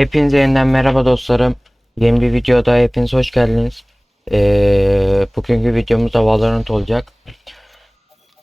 Hepinize yeniden merhaba dostlarım. Yeni bir videoda hepiniz hoş geldiniz. Ee, bugünkü videomuz da Valorant olacak.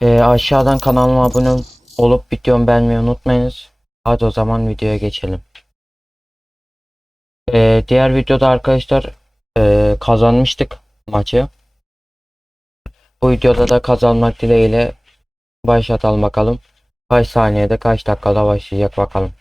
Ee, aşağıdan kanalıma abone olup videomu beğenmeyi unutmayınız. Hadi o zaman videoya geçelim. Ee, diğer videoda arkadaşlar ee, kazanmıştık maçı. Bu videoda da kazanmak dileğiyle başlatalım bakalım. Kaç saniyede kaç dakikada başlayacak bakalım.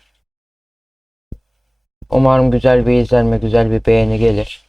Umarım güzel bir izlenme, güzel bir beğeni gelir.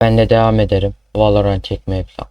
Ben de devam ederim. Valorant çekmeye falan.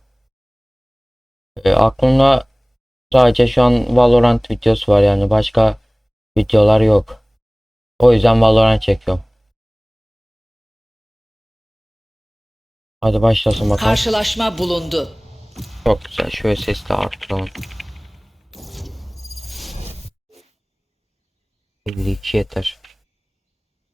E, aklımda sadece şu an Valorant videosu var yani başka videolar yok. O yüzden Valorant çekiyorum. Hadi başlasın bakalım. Karşılaşma bulundu. Çok güzel. Şöyle sesli arttıralım. 52 yeter.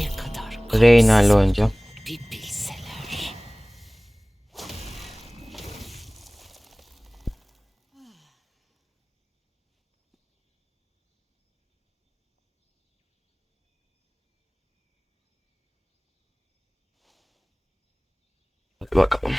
Ne kadar Reyna ile oynayacağım. bir bilseler. Hadi bakalım.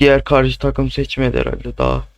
Diğer karşı takım seçmedi herhalde daha.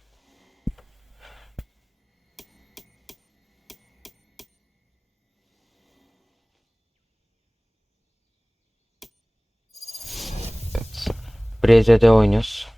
Breze'de oynuyoruz.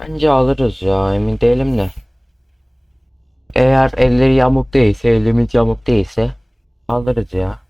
Bence alırız ya emin değilim de. Eğer elleri yamuk değilse, elimiz yamuk değilse alırız ya.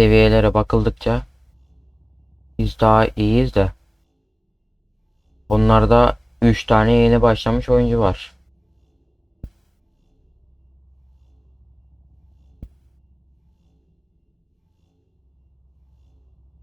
seviyelere bakıldıkça biz daha iyiyiz de onlarda 3 tane yeni başlamış oyuncu var.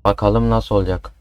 Bakalım nasıl olacak.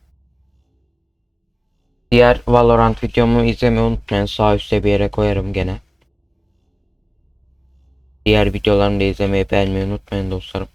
Diğer Valorant videomu izlemeyi unutmayın. Sağ üstte bir yere koyarım gene. Diğer videolarımı da izlemeyi beğenmeyi unutmayın dostlarım.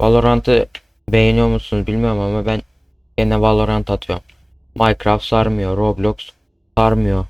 Valorant'ı beğeniyor musunuz bilmiyorum ama ben gene Valorant atıyorum. Minecraft sarmıyor, Roblox sarmıyor.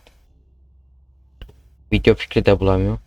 Video fikri de bulamıyor.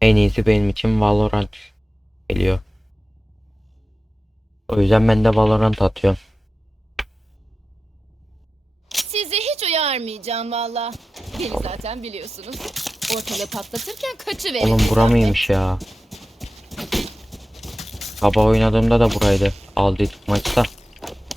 En iyisi benim için Valorant geliyor. O yüzden ben de Valorant atıyorum. Sizi hiç uyarmayacağım valla. Beni zaten biliyorsunuz. Ortalığı patlatırken kaçıverin. Oğlum bura mıymış ya? Kaba oynadığımda da buraydı. Aldıydık maçta.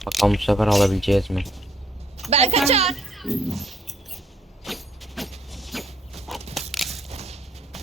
Bakalım bu sefer alabileceğiz mi? Ben kaçar.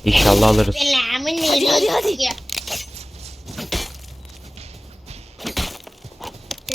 İnşallah alırız. Hadi hadi hadi.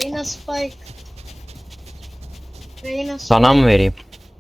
Reyna Spike. Reyna Spike. Sana mı vereyim?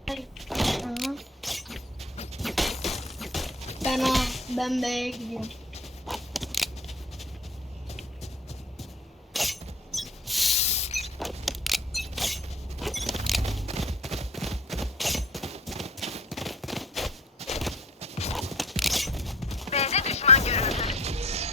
Aha. Ben A, ben B'ye gidiyorum.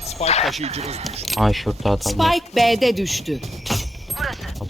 Spike taşıyıcımız düştü. Ay şurada adam var. Spike B'de düştü.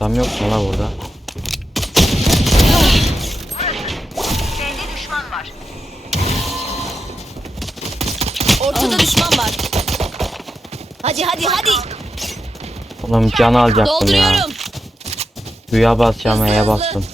Adam yok mu la burada? Ortada düşman var. Hadi hadi hadi. Oğlum can alacaktım ya. Dolduruyorum. Basacağım E'ye Hızlı, hızlı. bastım.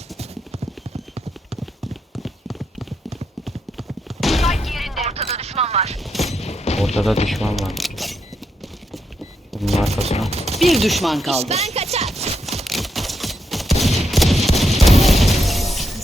Ortada düşman var. Bunun arkasına. Bir düşman kaldı. Ben kaçar.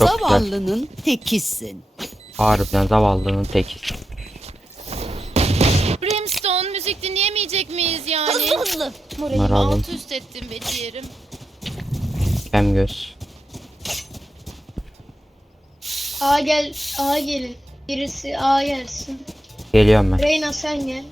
Çok güzel. Zavallının tekisin. Harbiden zavallının teki. Brimstone müzik dinleyemeyecek miyiz yani? Hızlı hızlı. Bunları alın. alt üst ettim be ciğerim. Kem göz. A gel, A gelin. Birisi A gelsin. Geliyorum ben. Reyna sen gel.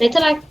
Mete bak.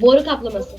Boru kaplaması.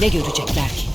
Ne görecekler ki?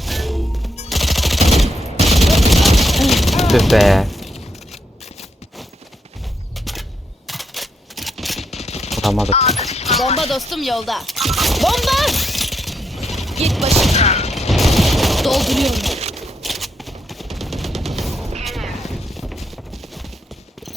Tüh be. Vuramadık. Bomba dostum yolda. Bomba! Git başımdan. Dolduruyorum.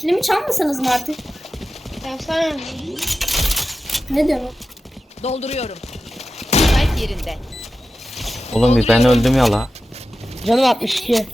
Kilimi çalmasanız mı artık? Yapsana. Ne diyorsun? Dolduruyorum. Spike yerinde. Oğlum bir ben öldüm ya la. Canım 62.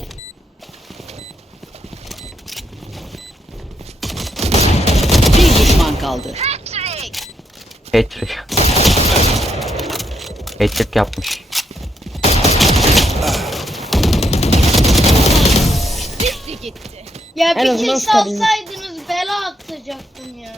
Bir düşman kaldı. Hattrick. Hattrick yapmış. Gitti gitti. Ya En bir azından kill stabil. salsaydınız bela atacaktım ya.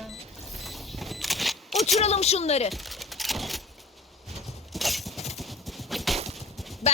Uçuralım şunları.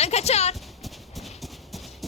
Ben kaçar.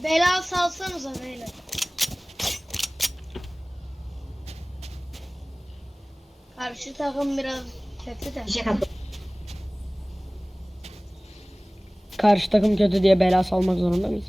Bela salsanıza beyler. Karşı takım biraz kötü de. Karşı takım kötü diye bela salmak zorunda mıyız?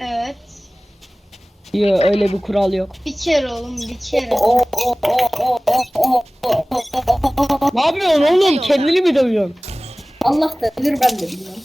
Evet. Yok öyle bir kural yok. Bir kere oğlum bir kere. Ne yapıyorsun oğlum? Kendini mi dövüyorsun? Allah da bilir ben de bilmiyorum.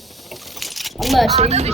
Allah her şeyi bilir.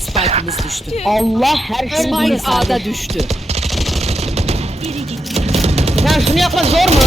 Spike'ımız düştü. Allah her şeyi bilir. Spike A'da düştü. Sen şunu yapmak zor mu?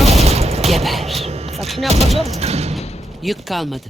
Geber. Bak şunu yapmak zor mu? Yük kalmadı.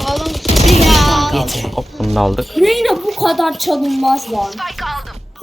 Oğlum sus ya. Hop bunu da aldık. Reyna bu kadar çalınmaz lan.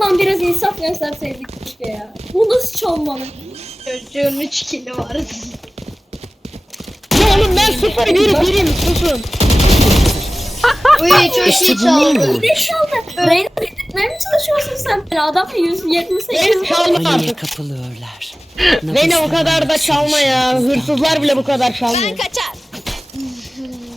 Lan biraz insaf gösterseydik keşke ya. Bu nasıl çalmalı? Çocuğun 3 kili var. Ya oğlum ben sıfır bir birim susun. Uy çok iyi çaldı. Ne çaldı? Reyna dedirtmeye mi çalışıyorsun sen? Ben adam 178 Benim çalma artık. kapılıyorlar. Beni o kadar da çalma ya. Hırsızlar bile bu kadar Ben çalmıyor. kaçar.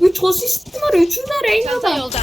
3 asistim var. 3'ü de Reyna'da. yolda.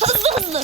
Hızlı hızlı.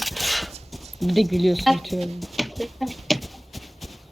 Bir de gülüyorsun. tüyo.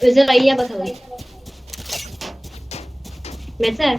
Özel ayıya bakalım. Mete.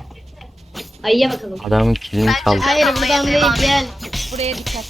Ayıya bakalım. Adamın kilini çaldı. Hayır buradan değil gel. Buraya dikkat.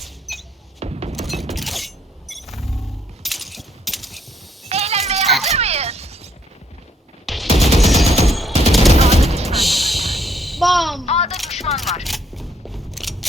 Bam.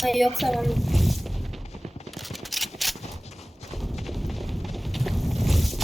Ay yoksa ben...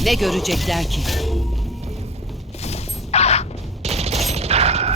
Ne görecekler ki?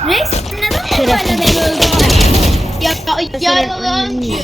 Reis öldürdün? Ya yaralan ki.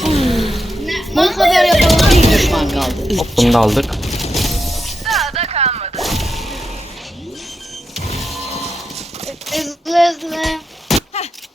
Ne, kadar yapalım? Bir düşman kaldı. Hop bunu da aldık. Hızlı hızlı.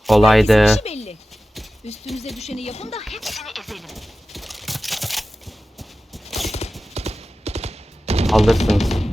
Kolaydı. Üstünüze düşeni yapın da hepsini ezelim. Alırsınız.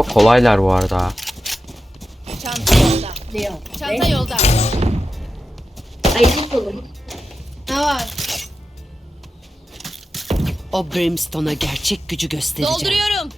Çok kolaylar bu arada. Çanta yolda. Diyor. Çanta yolda. Ayıcık bulun. Ne var? O Brimstone'a gerçek gücü göstereceğim. Dolduruyorum.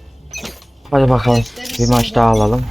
Hadi bakalım. Bir maç daha alalım.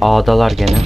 A'dalar gene.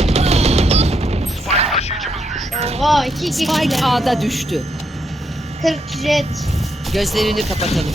Oha 2 2 Spike A'da düştü. 40 jet. Gözlerini kapatalım.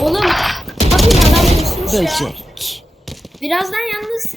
Oğlum. Bakın adam düşmüş ya. Böcek. Birazdan yalnız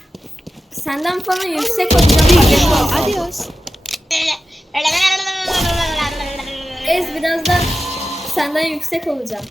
senden falan yüksek olacağım. Adios. Ez birazdan senden yüksek olacağım.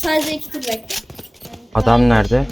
Sadece iki tur bekle. Adam nerede?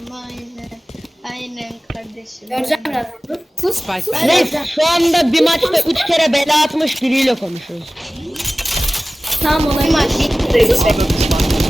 Göreceğim birazdan. Dur. Sus. Spike sus. Neyse şu anda bir maçta 3 kere bela atmış biriyle konuşuyoruz. Tamam olabilir. Maç.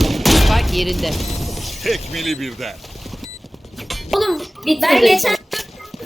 Spike yerinde. Tekmili birden. Oğlum ben geçen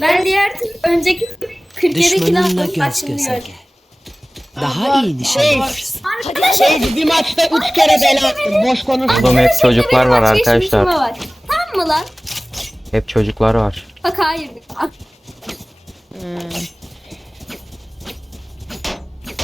ben diğer önceki tur 47 kilo Düşmanınla attım. Göz göze gel. Daha iyi nişan alırsın. Şey, bir maçta 3 kere bela attım. Boş konuş. Oğlum hep çocuklar var arkadaşlar. var. Tamam mı lan? Hep çocuklar var. Bak hayır. Ah,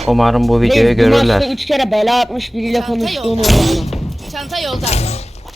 Umarım bu videoyu bir maçta görürler. 3 kere bela atmış biriyle Çanta yolda. Çanta yolda.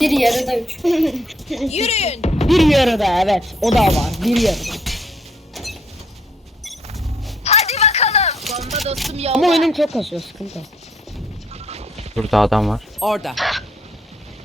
Bir yarıda üç. Yürüyün. Bir yarıda evet. O da var. Bir yarıda. Hadi bakalım. Bomba dostum Ama yolda. oyunum çok kasıyor. Sıkıntı. Burada adam var. Orada.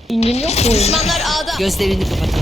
İngin yok mu oyunun? Düşmanlar ağda. Gözlerini kapatalım.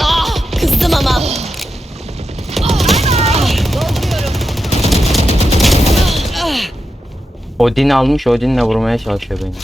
Ah, kızdım ama. Odin almış Odin'le vurmaya çalışıyor beni.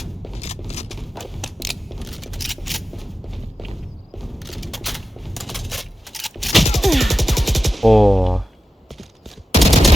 Oo,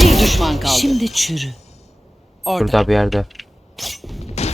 Bir düşman kaldı. Şimdi çürü. Orada. burada bir yerde.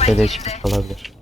Şöyle çıkmış olabilir.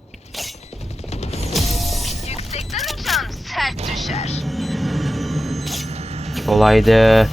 Kolaydı. Ee,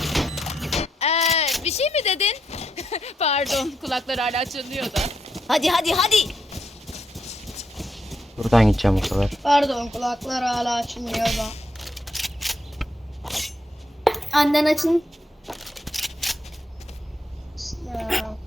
bir şey mi dedin? Pardon, kulaklar hala çınlıyor da. Hadi hadi hadi. Buradan gideceğim bu sefer. Pardon kulaklar hala açılmıyor da. Annen açın. Ya.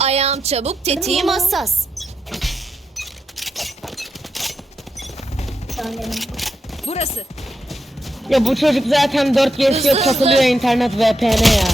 Ayağım çabuk, tetiğim hassas. Şu an yanımda. Burası. Ya bu çocuk zaten 4 GS yok takılıyor internet VPN ya.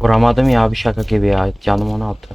Vuramadım ya bir şaka gibi ya. Canım onu attı.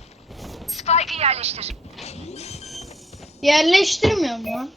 Yerleştirmiyor mu lan?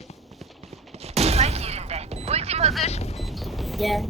Gel.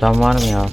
Adam var mı ya?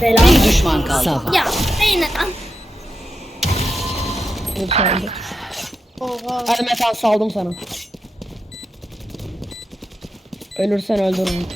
Bela. Bir düşman kaldı. Sabah. Ya Reyna. Yükseldi. Oha. Hadi metal saldım sana. Ölürsen öldürürüm.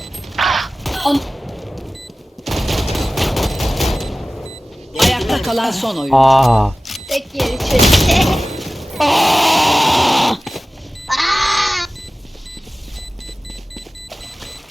Ayakta kalan son oyun. Aa, Tek yeri çekti.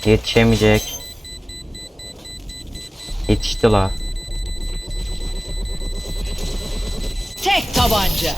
yetişemeyecek. Yetişti la. Tek tabanca.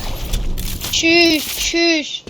Çüş çüş.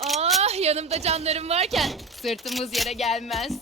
Ah, yanımda canlarım varken sırtımız yere gelmez.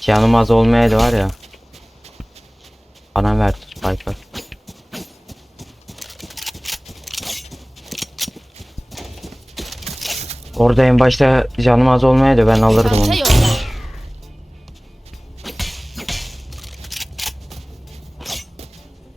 Canım az olmaya da var ya. Bana ver Spike'ı. Orada en başta canım az olmaya da ben alırdım onu.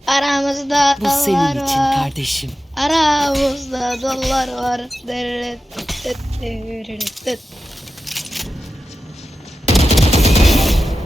Aramızda Bu senin için var. kardeşim. Aramızda dağlar var.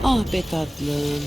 Ah be tatlım.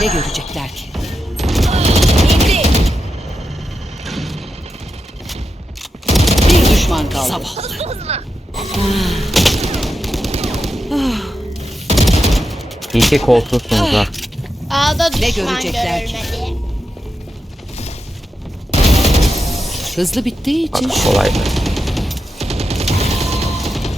Ne görecekler ki? Düşman kaldı. Sabah. İyi ki kolsuzsunuz ha. Ağda Ne görecekler ki? Hızlı bittiği için Bak kolaydı.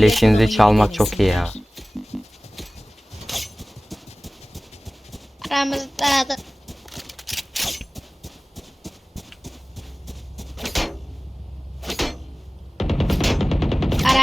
Leşinizi çalmak çok iyi ya. Aramızda da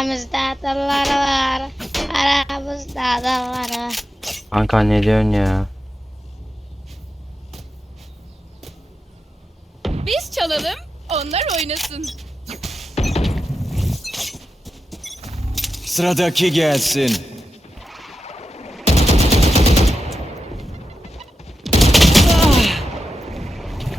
Aramızda dağlar var. Aramızda dağlar var. Kanka ne diyorsun ya? Biz çalalım, onlar oynasın. Sıradaki gelsin.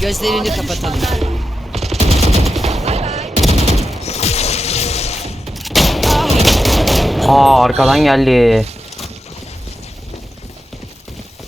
gözlerini kapatalım. Aa arkadan geldi.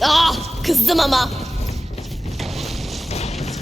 Ah, kızdım ama.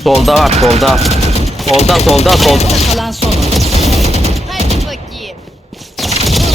Solda var solda. Solda solda solda. Kalan son. Hadi bakayım.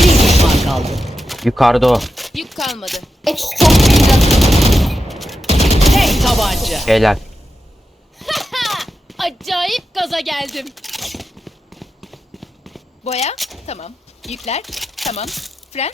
Bir düşman kaldı. Yukarıda o. Yük kalmadı. Ek çok büyük. Tek tabanca. Helal. Acayip gaza geldim. Boya, tamam. Yükler, tamam. Şifren?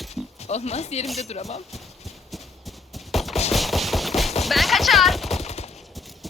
Olmaz yerimde duramam.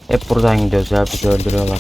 Hep buradan gidiyoruz ya bizi öldürüyorlar.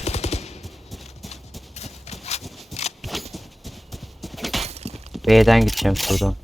B'den gideceğim şuradan.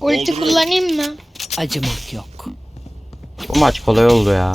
Ulti kullanayım mı? Acımak yok. Bu maç kolay oldu ya.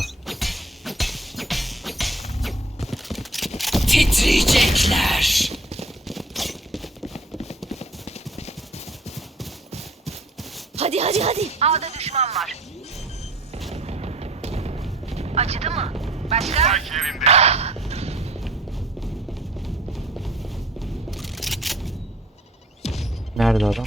Nerede adam?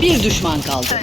Bir düşman kaldı.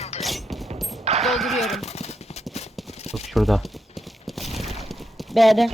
Dolduruyorum. Yok şurada. B'de.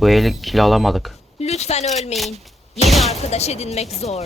Bu eli kill alamadık. Lütfen ölmeyin. Yeni arkadaş edinmek zor.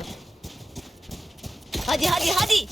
Hadi hadi hadi.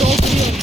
Dolduruyorum.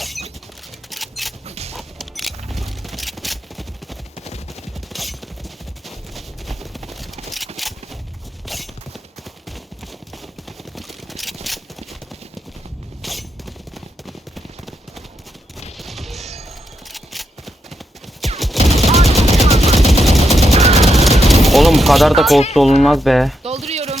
Oğlum bu kadar da kolsuz olunmaz be. Dolduruyorum.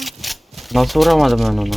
Nasıl vuramadım ben onu?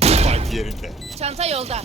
Spike yerinde. Çanta yolda.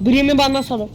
Brim'i bana salın.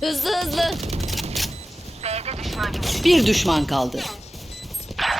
Hızlı hızlı. Bir düşman kaldı.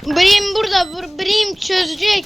Brim burada. Br- Brim çözecek.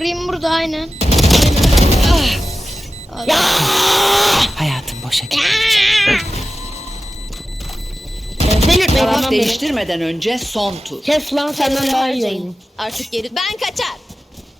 Brim burada aynen. Aynen. Hayatım boşa gitti. Delirtmeyin Taraf değiştirmeden önce son tur. Kes lan senden daha iyi oynuyor. Artık geri... Ben kaçar.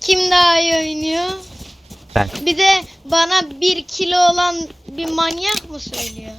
Kim daha iyi oynuyor? Ben. Bir de bana bir kilo olan bir manyak mı söylüyor?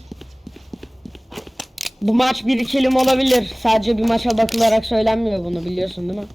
Bu maç bir ikilim olabilir. Sadece bir maça bakılarak söylenmiyor bunu biliyorsun değil mi?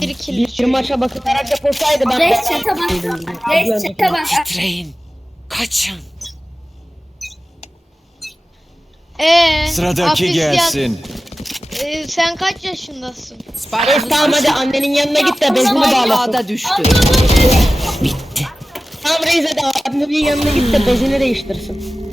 Bir kilo. Bir, bir maça bakılarak yapılsaydı ben... Reis çete bak. Reis çete bak. Titreyin. Kaçın. Ee, Sıradaki gelsin. Ee, sen kaç yaşındasın? Spark'ımız tamam hadi annenin yanına git de bezini bağlasın. A'da düştü. Tamam reis hadi annenin yanına git de bezini değiştirsin.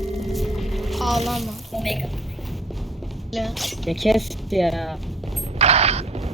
Ağlama. Ya kes ya.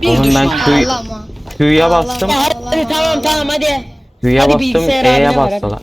Bir Oğlum ben düşman kaldı. Ağlama. Q'ya bastım. Ya hadi, hadi tamam tamam hadi. Q'ya Hadi bastım. E'ye bastılar.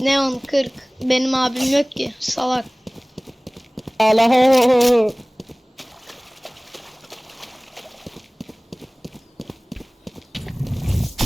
Neon 40. Benim abim yok ki. Salak. Allah ho.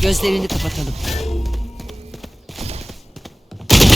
Gözlerini kapatalım.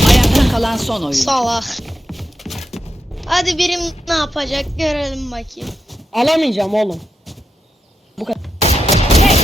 Ayakta kalan son oyun. Salak. Hadi birim ne yapacak görelim bakayım. Alamayacağım oğlum. Tek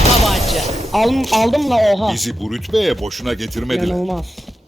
tabanca. Aldım, aldım la oha. Bizi bu rütbeye boşuna getirmediler. İnanılmaz.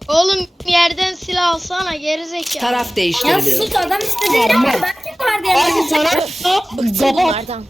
Oğlum yerden silah alsana gerizekalı. Taraf Ya değiştiriliyor. sus adam istedi ya. Ben kim var diye. Abi sana Gavat. Bunlardan.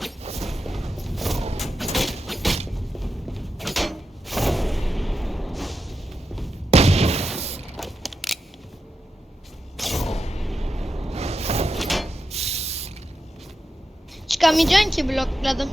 Çıkamayacaksın ki blokladım.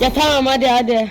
Ya tamam hadi hadi.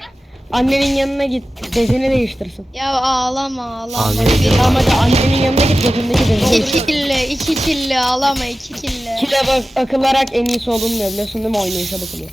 Annenin yanına git. Bezini değiştirsin. Ya ağlama ağlama. Ağlayacağım. Tamam hadi annenin yanına git bezindeki bezini. İki kille iki killi alama iki killi. Kile bak akılarak en iyisi olduğunu biliyorsun değil mi oynayışa bakılıyor.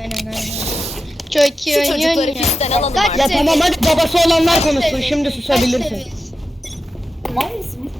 Aynen aynen. Çok iyi Şu oynuyorsun ya. pistten alalım Kaç artık. Ya tamam hadi babası olanlar Kaç konuşsun şimdi Kaç susabilirsin. seviyesi? Var mısın?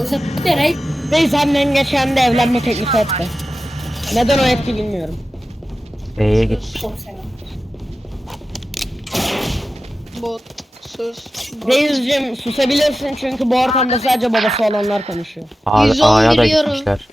Özellikle Ray Reis annen geçen de evlenme teklifi etti. Neden o etti bilmiyorum. B'ye git. çok. Bot. Sus. Reis'cim susabilirsin çünkü bu ortamda sadece babası olanlar konuşuyor. A- 111 A'ya da diyorum. gitmişler.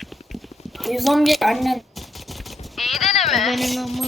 111 annen. Benim ama.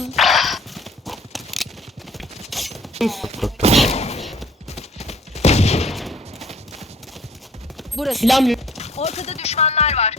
Burası. Silah mı? Ortada düşmanlar var.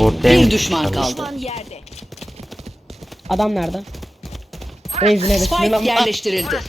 Ortaya Bir düşman kaldı. Yerde. Adam nerede? Reis'in evet. Spike yerleştirildi.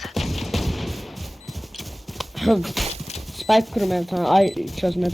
Spike kurmaya tamam. Ay çözme.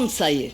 Son sayı.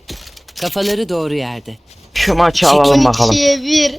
Kafaları doğru yerde. Şu maçı alalım bakalım. 12'ye 1.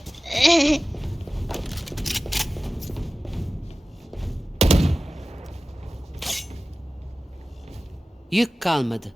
Yük kalmadı.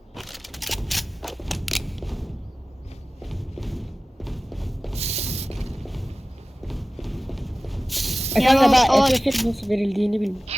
Kanka ay. FF'in nasıl verildiğini bilmiyorum.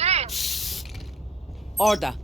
Orada.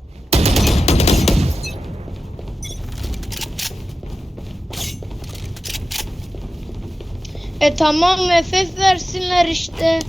E tamam FF versinler işte.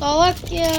Salak ya.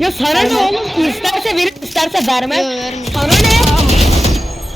Ya sana ne oğlum? İsterse verir, isterse vermez. vermiyor. Sana ne?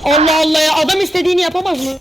Allah Allah ya adam istediğini yapamaz mı?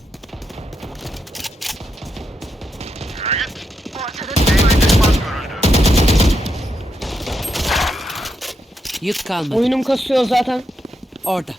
Yük kalmadı. Oyunum kasıyor zaten. Orada.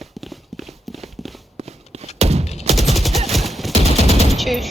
Çüş.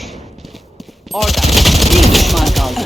Orada. Düşman kaldı.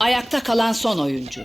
Ayakta kalan son oyuncu.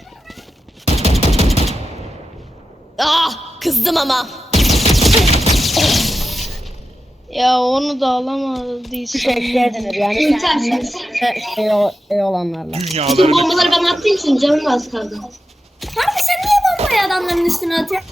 Ah, kızdım ama. Ya onu da alamadıysa. Şey denir yani. Şey, şey, şey olanlarla. Bütün Dünyaları bombaları ben attığım için canım az kaldı. Harbi sen niye bombayı adamların üstüne atıyorsun?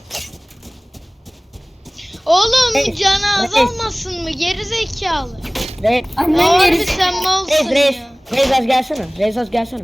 Oğlum canı azalmasın mı? Geri zekalı. Re Annen Harbi gerisi. sen malsın Reis Reis. ya. Reis az gelsene. Reis az gelsene.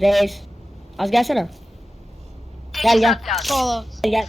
Reis. Az gelsene. Gel gel. Salak. Gel.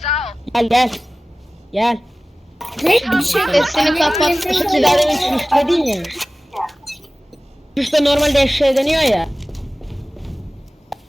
Gel gel. Gel. Ray bir şey Sesini kapat. İki daha demin suç dedin ya. Suçta normalde eşeğe deniyor ya.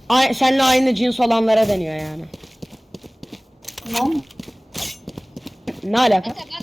Ay, seninle aynı cins olanlara deniyor yani. Lan. Ne alaka? Nereye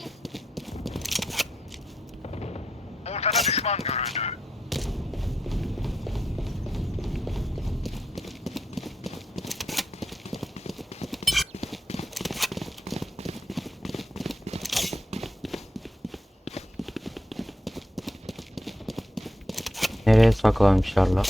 saklamışlar la?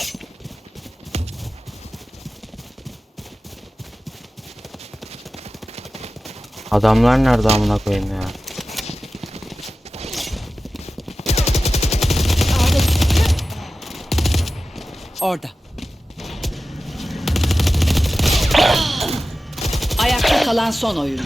Adamlar nerede amına koyayım ya? Orada. Ayakta kalan son oyuncu.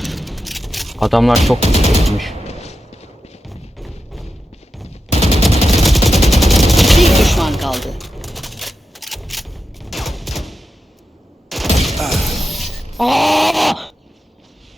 Adamlar çok tutmuş. Düşman kaldı.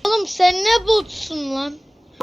Oğlum sen ne botsun lan?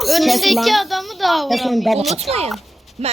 Önündeki lan. adamı daha vuramıyor. Unutmayın.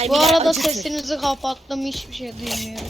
Bu arada acıtır. sesinizi kapattım hiçbir şey duymuyorum.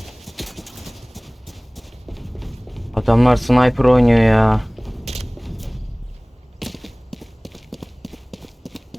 Adamlar sniper oynuyor ya.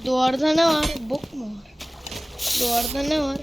Duvarda ne var? Bok mu var? Duvarda ne var?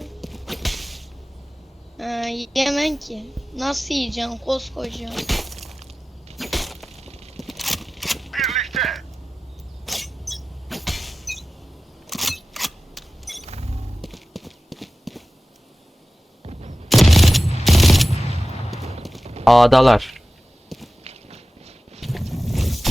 Ha, yemem ki. Nasıl yiyeceksin koskoca? A'dalar.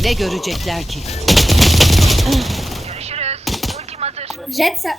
Ne görecekler ki? Jet sen...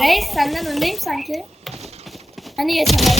Reis senden öndeyim sanki. Hani geçenler.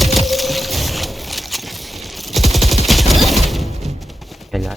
Helal.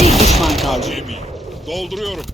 Bir düşman kaldı. Dolduruyorum.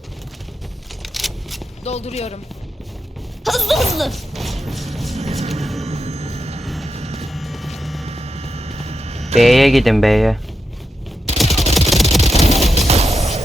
Dolduruyorum. B'ye gidin B'ye.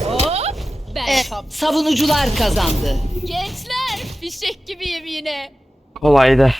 Hop. Ben kap. Savunucular kazandı. Gençler fişek gibiyim yine. Kolaydı.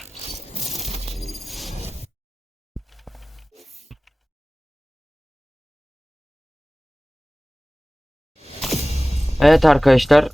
Evet arkadaşlar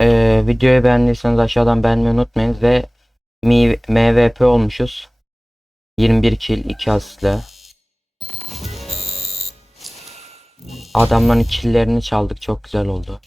eee, videoyu beğendiyseniz aşağıdan beğenmeyi unutmayın ve MVP olmuşuz 21 kill 2 asistle Adamların killlerini çaldık. Çok güzel oldu.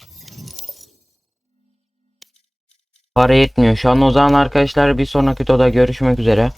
Para yetmiyor. Şu an o zaman arkadaşlar bir sonraki videoda görüşmek üzere.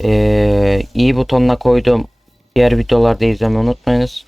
Eee iyi butonuna koyduğum diğer videolarda izlemeyi unutmayınız.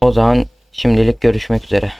O zaman şimdilik görüşmek üzere